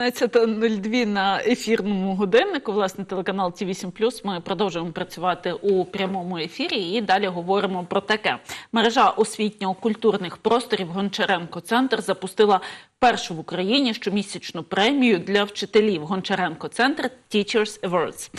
12.02 на ефірному годиннику. Власне, телеканал Ті 8 Ми продовжуємо працювати у прямому ефірі і далі говоримо про таке. Мережа освітньо-культурних просторів Гончаренко Центр запустила першу в Україні щомісячну премію для вчителів Гончаренко Центр Teachers Awards.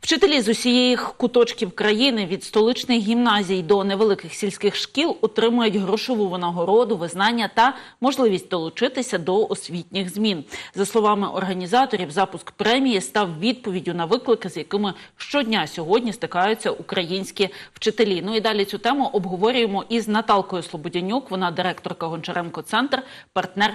Вчителі з усієї куточків країни від столичних гімназій до невеликих сільських шкіл отримують грошову винагороду, визнання та можливість долучитися до освітніх змін. За словами організаторів, запуск премії став відповіддю на виклики, з якими щодня сьогодні стикаються українські вчителі. Ну і далі цю тему обговорюємо із Наталкою Слободянюк. Вона директорка Гончаренко Центр, партнер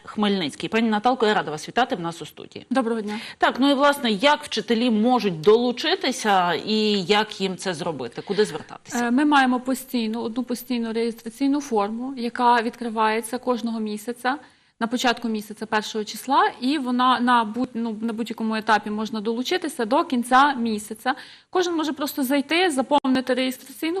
Хмельницький. Пані Наталко, я рада вас вітати в нас у студії. Доброго дня. Так, ну і власне, як вчителі можуть долучитися і як їм це зробити? Куди звертатися? Е, Ми маємо постійну одну постійну реєстраційну форму, яка відкривається кожного місяця. На початку місяця першого числа, і вона на будь ну, на будь-якому етапі можна долучитися до кінця місяця. Кожен може просто зайти, заповнити реєстраційну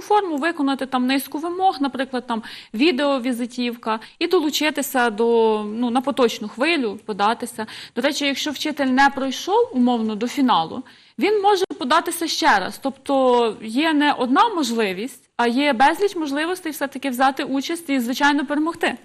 форму, виконати там низку вимог, наприклад, там відеовізитівка, і долучитися до ну на поточну хвилю, податися. До речі, якщо вчитель не пройшов умовно до фіналу, він може податися ще раз. Тобто є не одна можливість, а є безліч можливостей все-таки взяти участь і, звичайно, перемогти.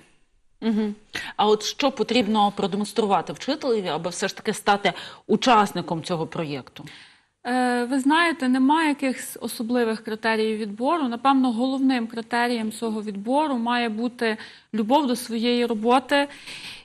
Угу. А от що потрібно продемонструвати вчителеві, аби все ж таки стати учасником цього проєкту? Е, Ви знаєте, немає якихось особливих критеріїв відбору. Напевно, головним критерієм цього відбору має бути любов до своєї роботи.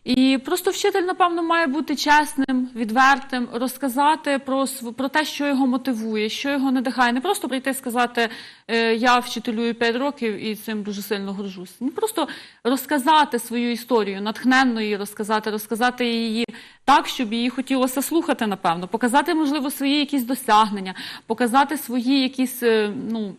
І просто вчитель, напевно, має бути чесним, відвертим, розказати про про те, що його мотивує, що його надихає. Не просто прийти і сказати е, я вчителюю 5 років і цим дуже сильно горжусь. Не просто розказати свою історію, натхненно її розказати, розказати її так, щоб її хотілося слухати, напевно, показати, можливо, свої якісь досягнення, показати свої якісь е, ну,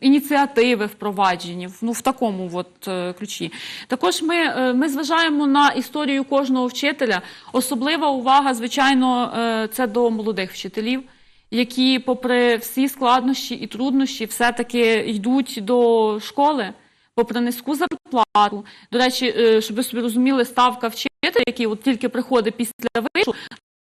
ініціативи впроваджені ну, в такому от, е, ключі. Також ми, ми зважаємо на історію кожного вчителя. Особлива увага, звичайно, е, це до молодих вчителів. Які, попри всі складнощі і труднощі, все-таки йдуть до школи, попри низьку зарплату. До речі, е, щоб ви собі розуміли, ставка вчителя, який от тільки приходить після вишу,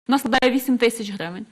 у нас складає 8 тисяч гривень.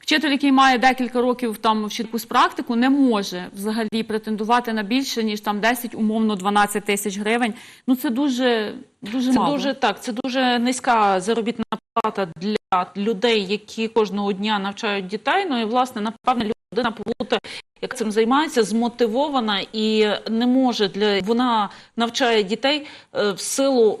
Вчитель, який має декілька років там в якусь практику, не може взагалі претендувати на більше, ніж там 10, умовно 12 тисяч гривень. Ну це дуже, дуже Це мало. дуже так, це дуже низька заробітна плата для людей, які кожного дня навчають дітей. Ну і власне, напевне, людина побути, як цим займається, змотивована і не може для вона навчає дітей е, в силу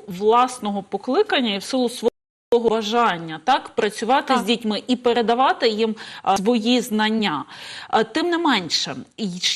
власного покликання і в силу свого. Бажання так працювати Так. з дітьми і передавати їм а, свої знання. А, тим не менше,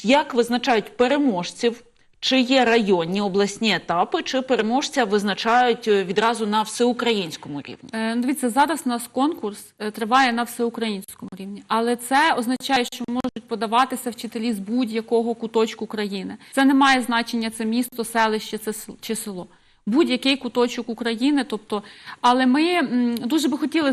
як визначають переможців? Чи є районні обласні етапи, чи переможця визначають е, відразу на всеукраїнському рівні? Е, ну, Дивіться, зараз у нас конкурс е, триває на всеукраїнському рівні, але це означає, що можуть подаватися вчителі з будь-якого куточку країни. Це не має значення, це місто, селище це чи село. Будь-який куточок України, тобто, але ми дуже би хотіли,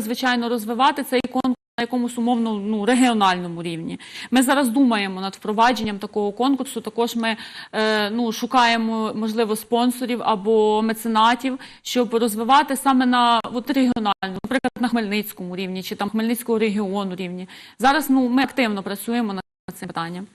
звичайно, розвивати цей конкурс на якомусь умовно ну, регіональному рівні. Ми зараз думаємо над впровадженням такого конкурсу. Також ми е, ну, шукаємо, можливо, спонсорів або меценатів, щоб розвивати саме на от, регіональному, наприклад, на Хмельницькому рівні чи там Хмельницького регіону рівні. Зараз ну, ми активно працюємо над цим питанням.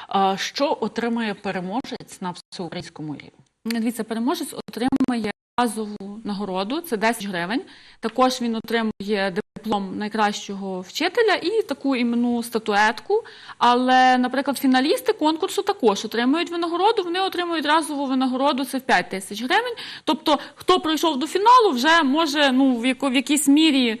Що отримає переможець на всеукраїнському рівні? Дивіться, переможець отримує разову нагороду, це 10 гривень. Також він отримує диплом найкращого вчителя і таку іменну статуетку. Але, наприклад, фіналісти конкурсу також отримують винагороду. Вони отримують разову винагороду це 5 тисяч гривень. Тобто, хто пройшов до фіналу, вже може ну, в, яко, в якійсь мірі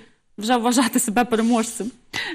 вже вважати себе переможцем.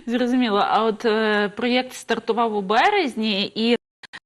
Зрозуміло. А от е, проєкт стартував у березні, і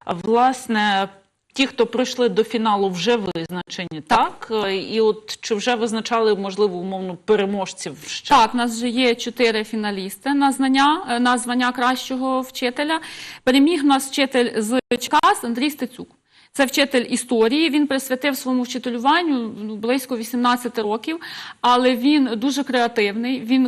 власне ті, хто пройшли до фіналу, вже визначені, так? Е, І от чи вже визначали можливо умовно переможців ще? Так, нас вже є чотири фіналісти на знання е, на звання кращого вчителя. Переміг нас вчитель з Черкас Андрій Стецюк. Це вчитель історії. Він присвятив своєму вчителюванню ну, близько 18 років, але він дуже креативний. Він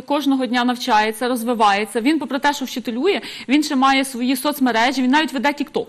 кожного дня навчається, розвивається. Він, попри те, що вчителює, він ще має свої соцмережі. Він навіть веде TikTok.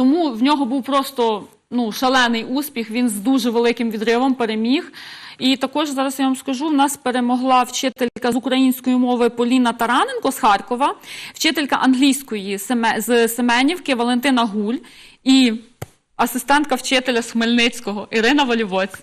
Тому в нього був просто ну, шалений успіх. Він з дуже великим відривом переміг. І також зараз я вам скажу: в нас перемогла вчителька з української мови Поліна Тараненко з Харкова, вчителька англійської з Семенівки Валентина Гуль і асистентка вчителя з Хмельницького Ірина Волівоць.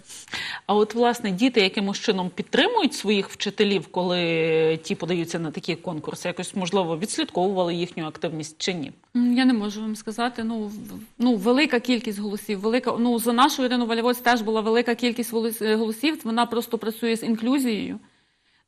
А от власне діти якимось чином підтримують своїх вчителів, коли ті подаються на такі конкурси, якось можливо відслідковували їхню активність чи ні? Я не можу вам сказати. Ну, ну велика кількість голосів. Велика ну за нашу Ірину Валівоць теж була велика кількість е, голосів. Вона просто працює з інклюзією.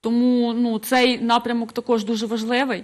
Тому ну цей напрямок також дуже важливий.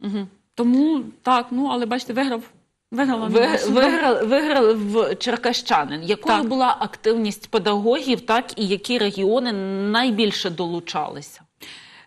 Угу. Тому так, ну але бачите, виграв. Виграла Ви, виграли, виграли в Черкащанин. Якою Так. була активність педагогів, так і які регіони найбільше долучалися?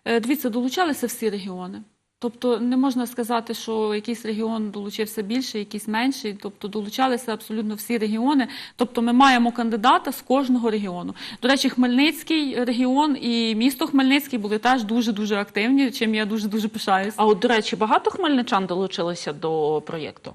Е, Дивіться, долучалися всі регіони. Тобто не можна сказати, що якийсь регіон долучився більше, якийсь менший. Тобто долучалися абсолютно всі регіони. Тобто ми маємо кандидата з кожного регіону. До речі, Хмельницький регіон і місто Хмельницький були теж дуже дуже активні, чим я дуже дуже пишаюся. А от, до речі, багато хмельничан долучилися до проєкту?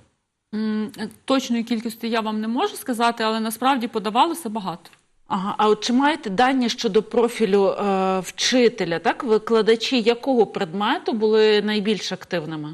Точної кількості я вам не можу сказати, але насправді подавалося багато. Ага, а от чи маєте дані щодо профілю е, вчителя? Так, викладачі якого предмету були найбільш активними?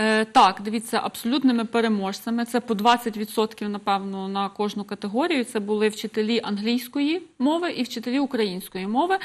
Е, так, дивіться, абсолютними переможцями. Це по 20%, напевно, на кожну категорію. Це були вчителі англійської мови і вчителі української мови.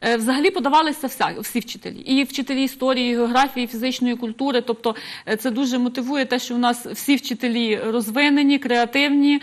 Е, взагалі подавалися вся, всі вчителі. І вчителі історії, географії, фізичної культури. Тобто е, це дуже мотивує те, що у нас всі вчителі розвинені, креативні,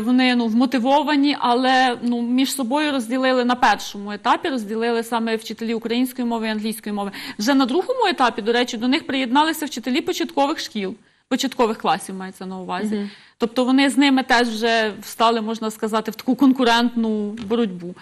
вони ну, вмотивовані, але ну, між собою розділили на першому етапі, розділили саме вчителі української мови і англійської мови. Вже на другому етапі, до речі, до них приєдналися вчителі початкових шкіл, початкових класів мається на увазі. Тобто вони з ними теж вже встали, можна сказати, в таку конкурентну боротьбу.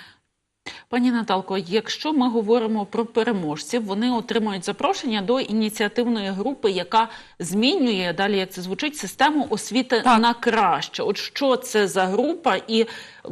Пані Наталко, якщо ми говоримо про переможців, вони отримують запрошення до ініціативної групи, яка змінює далі, як це звучить, систему освіти Так. на краще. От що це за група і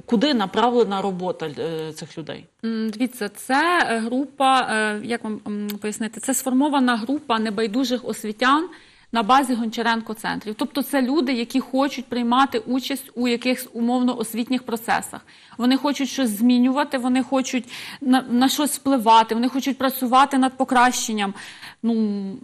куди направлена робота е, цих людей? Дивіться, це е, група, е, як вам пояснити, це сформована група небайдужих освітян на базі Гончаренко центрів. Тобто це люди, які хочуть приймати участь у якихось умовно освітніх процесах. Вони хочуть щось змінювати, вони хочуть на, на щось впливати, вони хочуть працювати над покращенням ну,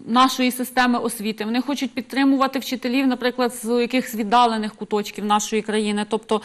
нашої системи освіти. Вони хочуть підтримувати вчителів, наприклад, з якихось віддалених куточків нашої країни. Тобто,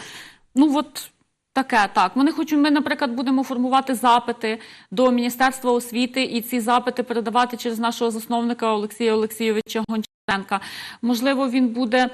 ну от. Таке, так. Вони хочуть, ми, наприклад, будемо формувати запити до Міністерства освіти і ці запити передавати через нашого засновника Олексія Олексійовича Гончаренка. Можливо, він буде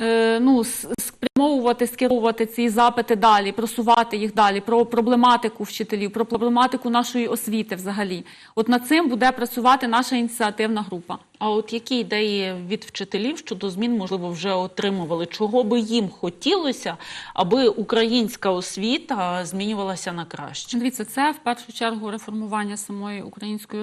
е, ну, спрямовувати, скеровувати ці запити далі, просувати їх далі, про проблематику вчителів, про проблематику нашої освіти взагалі. От над цим буде працювати наша ініціативна група. А от які ідеї від вчителів щодо змін, можливо, вже отримували? Чого би їм хотілося, аби українська освіта змінювалася на краще? Дивіться, це в першу чергу реформування самої української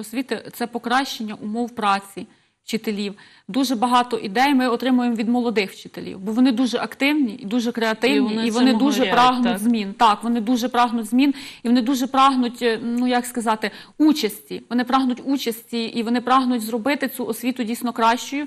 освіти, це покращення умов праці вчителів. Дуже багато ідей ми отримуємо від молодих вчителів, бо вони дуже активні і дуже креативні, І і вони вони, дуже горять, прагнуть так? змін. Так, вони дуже прагнуть змін, і вони дуже прагнуть, е, ну як сказати, участі. Вони прагнуть участі і вони прагнуть зробити цю освіту дійсно кращою.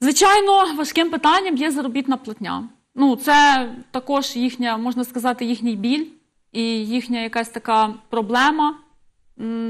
Звичайно, важким питанням є заробітна платня. Ну, це також їхня, можна сказати, їхній біль і їхня якась така проблема.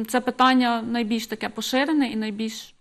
Це питання найбільш таке поширене і найбільш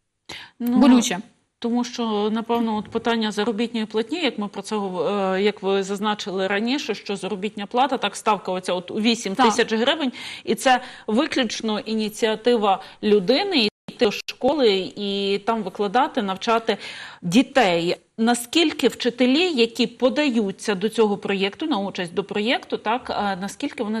Ну, болюче. Тому що напевно от питання заробітної платні, як ми про це е, як ви зазначили раніше, що заробітня плата так ставка оця от у 8 Так. тисяч гривень, і це виключно ініціатива людини йти до школи і там викладати, навчати дітей. Наскільки вчителі, які подаються до цього проєкту на участь до проєкту, так е, наскільки вони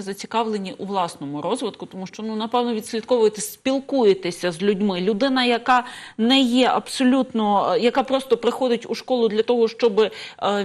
зацікавлені у власному розвитку, тому що ну напевно відслідковуєте, спілкуєтеся з людьми. Людина, яка не є абсолютно, е, яка просто приходить у школу для того, щоб е,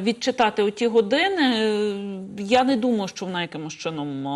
відчитати оті години. Я не думаю, що вона якимось чином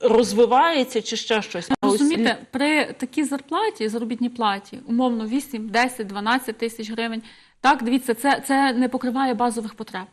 розвивається чи ще щось. Розумієте, при такій зарплаті, заробітній платі, умовно 8, 10, 12 тисяч гривень, так, дивіться, це, це не покриває базових потреб.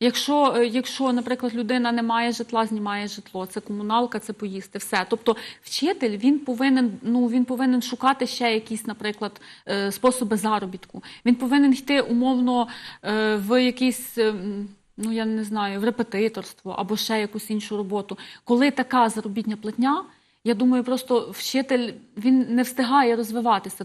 Якщо, е, якщо, наприклад, людина не має житла, знімає житло, це комуналка, це поїсти, все. Тобто вчитель він повинен, ну, він повинен шукати ще якісь, наприклад, е, способи заробітку. Він повинен йти умовно е, в ем, ну я не знаю, в репетиторство або ще якусь іншу роботу. Коли така заробітня платня, я думаю, просто вчитель він не встигає розвиватися.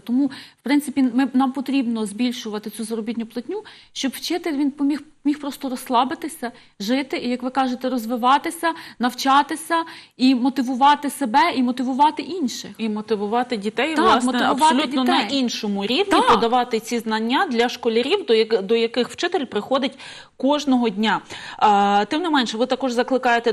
Тому, в принципі, ми, нам потрібно збільшувати цю заробітну платню, щоб вчитель він поміг міг просто розслабитися, жити і, як ви кажете, розвиватися, навчатися і мотивувати себе, і мотивувати інших. І мотивувати дітей, Так, власне, мотивувати абсолютно на іншому рівні, Так. подавати ці знання для школярів, до, як, до яких вчитель приходить кожного дня. А, тим не менше, ви також закликаєте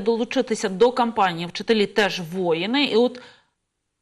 долучитися до кампанії Вчителі теж воїни. І от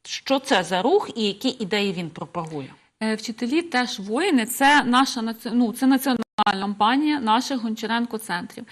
що це за рух і які ідеї він пропагує? Е, Вчителі теж воїни. Це наша ну, це національна компанія наших Гончаренко центрів.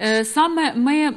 Е, Саме ми,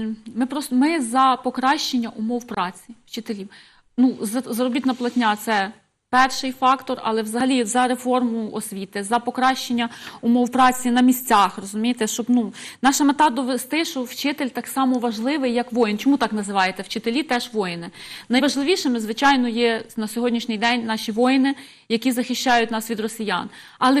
ми просто ми за покращення умов праці вчителів. Ну, за- заробітна платня це. Перший фактор, але взагалі за реформу освіти, за покращення умов праці на місцях, розумієте, щоб ну наша мета довести, що вчитель так само важливий, як воїн. Чому так називаєте? Вчителі теж воїни. Найважливішими, звичайно, є на сьогоднішній день наші воїни, які захищають нас від росіян. Але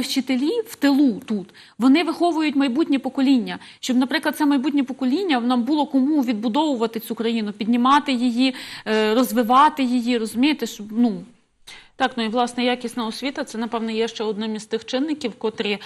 вчителі в тилу тут вони виховують майбутнє покоління, щоб, наприклад, це майбутнє покоління нам було кому відбудовувати цю країну, піднімати її, е, розвивати її, розумієте, щоб ну. Так, ну і власне якісна освіта це напевне є ще одним із тих чинників, котрі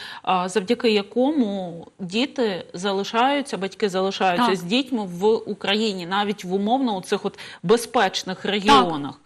завдяки якому діти залишаються, батьки залишаються Так. з дітьми в Україні, навіть в умовно у цих от безпечних регіонах.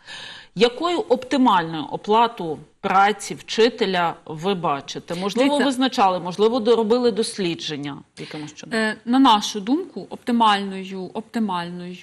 Якою оптимальною оплату праці вчителя ви бачите? Можливо, Дивіться. визначали, можливо, доробили дослідження якимось чином. Е, На нашу думку, оптимальною, оптимальною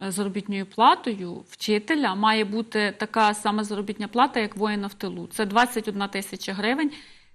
заробітною платою вчителя має бути така сама заробітня плата, як воїна в тилу. Це 21 тисяча гривень.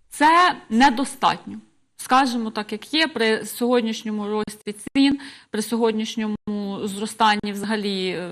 Це недостатньо. Скажемо так, як є, при сьогоднішньому рості цін, при сьогоднішньому зростанні взагалі е,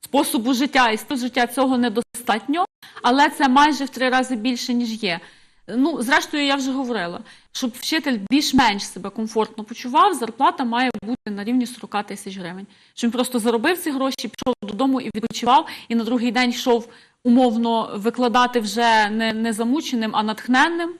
способу життя і стилю життя цього недостатньо, але це майже в три рази більше, ніж є. Ну, зрештою, я вже говорила, щоб вчитель більш-менш себе комфортно почував, зарплата має бути на рівні 40 тисяч гривень. Щоб він просто заробив ці гроші, пішов додому і відпочивав, і на другий день йшов умовно викладати вже не, не замученим, а натхненним,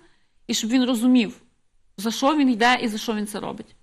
і щоб він розумів, за що він йде і за що він це робить.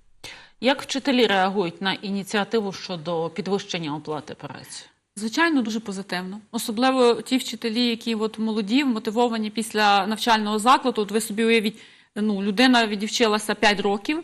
Як вчителі реагують на ініціативу щодо підвищення оплати праці? Звичайно, дуже позитивно. Особливо ті вчителі, які от молоді, мотивовані після навчального закладу. От ви собі уявіть, ну, людина відівчилася 5 років,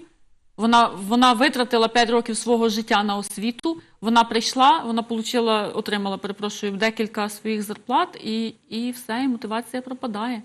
вона, вона витратила 5 років свого життя на освіту, вона прийшла, вона получила, отримала, перепрошую, декілька своїх зарплат, і, і все, і мотивація пропадає.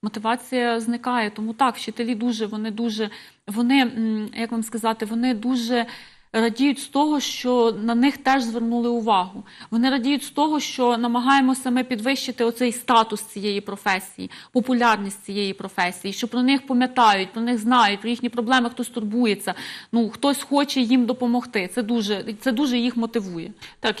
Мотивація зникає. Тому так, вчителі дуже, вони дуже, вони, як вам сказати, вони дуже радіють з того, що на них теж звернули увагу. Вони радіють з того, що намагаємося ми підвищити оцей статус цієї професії, популярність цієї професії, що про них пам'ятають, про них знають, про їхні проблеми хтось турбується. Ну хтось хоче їм допомогти. Це дуже це дуже їх мотивує. Так,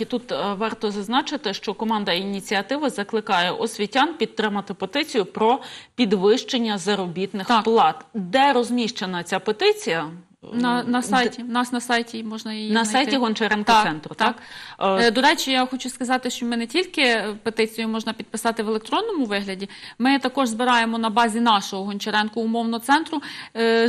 і тут е, варто зазначити, що команда ініціативи закликає освітян підтримати петицію про підвищення заробітних Так. плат. Де розміщена ця петиція? На, на сайті. У нас на сайті можна її На знайти. сайті Гончаренко центру. так. так? Е, Е, До речі, я хочу сказати, що ми не тільки петицію можна підписати в електронному вигляді, ми також збираємо на базі нашого Гончаренко умовного центру е,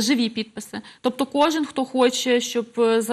живі підписи. Тобто, кожен, хто хоче, щоб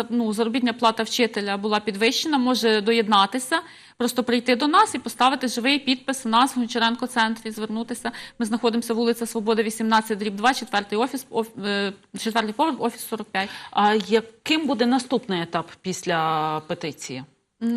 ну, заробітня плата вчителя була підвищена, може доєднатися. Просто прийти до нас і поставити живий підпис у нас в Гончаренко центрі, звернутися. Ми знаходимося вулиця Свободи, 18, дріб 2, четвертий офіс, оф, е, четвертий поверх, офіс 45. А яким буде наступний етап після петиції?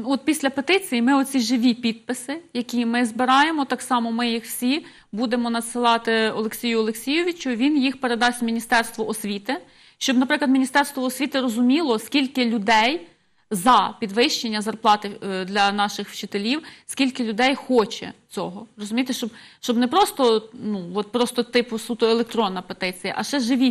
От після петиції ми оці живі підписи, які ми збираємо, так само ми їх всі будемо надсилати Олексію Олексійовичу. Він їх передасть в Міністерство освіти, щоб, наприклад, Міністерство освіти розуміло, скільки людей за підвищення зарплати е, для наших вчителів, скільки людей хоче цього. Розумієте, щоб, щоб не просто ну от просто типу суто електронна петиція, а ще живі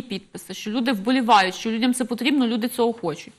підписи, що люди вболівають, що людям це потрібно, люди цього хочуть.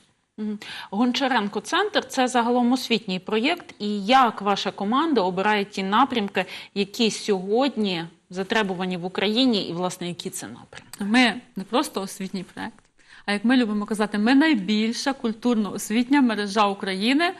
Гончаренко центр це загалом освітній проєкт. І як ваша команда обирає ті напрямки, які сьогодні затребувані в Україні, і власне які це напрямки? Ми не просто освітній проект, а як ми любимо казати, ми найбільша культурно-освітня мережа України.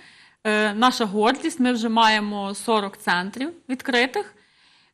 Е, наша гордість. Ми вже маємо 40 центрів відкритих.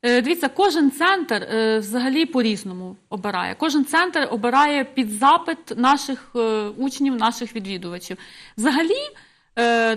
Е, Дивіться, кожен центр е, взагалі по-різному обирає. Кожен центр обирає під запит наших учнів, наших відвідувачів. Взагалі,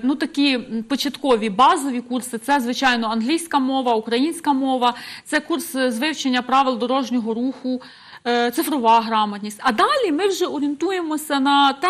ну такі початкові базові курси це, звичайно, англійська мова, українська мова, це курс з вивчення правил дорожнього руху. Е, Цифрова грамотність. А далі ми вже орієнтуємося на те,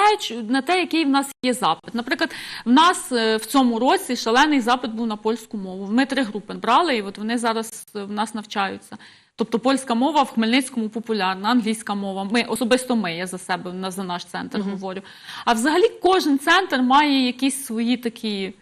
на те, який в нас є запит. Наприклад, в нас е, в цьому році шалений запит був на польську мову. Ми три групи брали, і от вони зараз е, в нас навчаються. Тобто польська мова в Хмельницькому популярна, англійська мова. Ми особисто ми, я за себе за наш центр говорю. А взагалі кожен центр має якісь свої такі.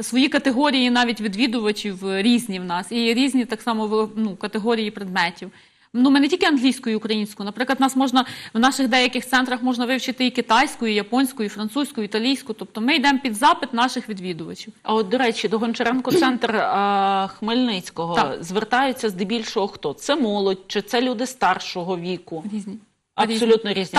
Свої категорії навіть відвідувачів різні в нас, і різні так само в- ну, категорії предметів. Ну, ми не тільки англійською і українською. Наприклад, нас можна в наших деяких центрах можна вивчити і китайську, і японську, і французьку, і італійську. Тобто ми йдемо під запит наших відвідувачів. А от, до речі, до Гончаренко центр а, Хмельницького Так. звертаються здебільшого хто? Це молодь чи це люди старшого віку? Різні. Абсолютно різні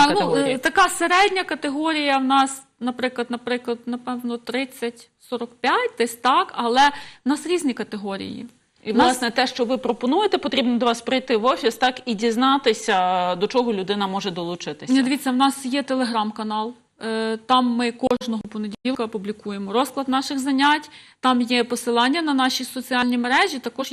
Так, ну, категорії. е, така середня категорія в нас, наприклад, наприклад, напевно, 30-45, десь так, але в нас різні категорії. І нас- власне те, що ви пропонуєте, потрібно до вас прийти в офіс, так і дізнатися, до чого людина може долучитися. Ні, дивіться, в нас є телеграм-канал. Е, Там ми кожного понеділка публікуємо розклад наших занять. Там є посилання на наші соціальні мережі. Також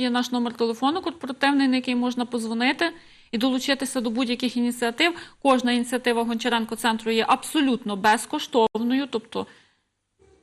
є наш номер телефону корпоративний, на який можна позвонити і долучитися до будь-яких ініціатив. Кожна ініціатива Гончаренко центру є абсолютно безкоштовною. Тобто,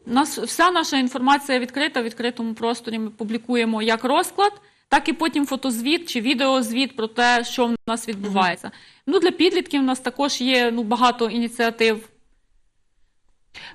нас вся наша інформація відкрита в відкритому просторі. Ми публікуємо як розклад, так і потім фотозвіт чи відеозвіт про те, що в нас відбувається. Ну для підлітків у нас також є ну багато ініціатив.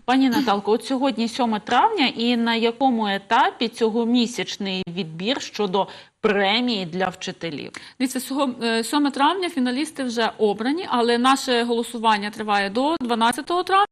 Пані Наталко, от сьогодні 7 травня, і на якому етапі цього місячний відбір щодо премії для вчителів? Дивіться, сього- е, 7 травня фіналісти вже обрані, але наше голосування триває до 12 травня.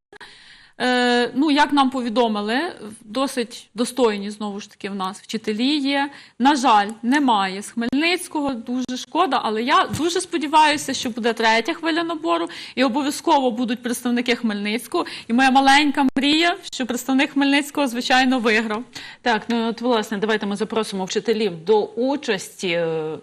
Е, ну, як нам повідомили, досить достойні знову ж таки в нас вчителі є. На жаль, немає з Хмельницького, дуже шкода, але я дуже сподіваюся, що буде третя хвиля набору, і обов'язково будуть представники Хмельницького. І моя маленька мрія, що представник Хмельницького, звичайно, виграв. Так, ну от власне, давайте ми запросимо вчителів до участі. Е,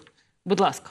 Будь ласка.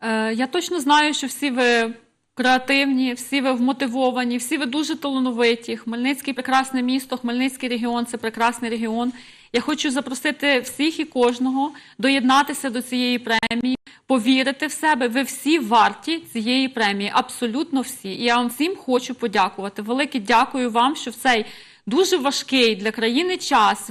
Е, Я точно знаю, що всі ви креативні, всі ви вмотивовані, всі ви дуже талановиті. Хмельницький прекрасне місто, Хмельницький регіон це прекрасний регіон. Я хочу запросити всіх і кожного доєднатися до цієї премії, повірити в себе. Ви всі варті цієї премії, абсолютно всі. І я вам всім хочу подякувати. Велике дякую вам, що в цей дуже важкий для країни час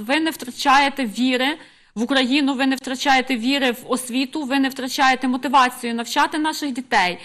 ви не втрачаєте віри в Україну, ви не втрачаєте віри в освіту, ви не втрачаєте мотивацію навчати наших дітей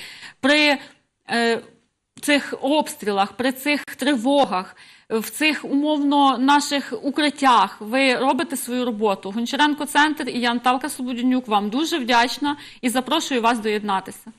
при цих обстрілах, при цих тривогах, в цих умовно наших укриттях. Ви робите свою роботу. Гончаренко центр і я Наталка Слободянюк вам дуже вдячна і запрошую вас доєднатися.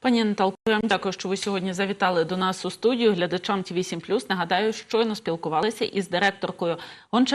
Пані Наталко, вам дякую, що ви сьогодні завітали до нас у студію. Глядачам ТВ 7 Нагадаю, щойно спілкувалися із директоркою Гончаренко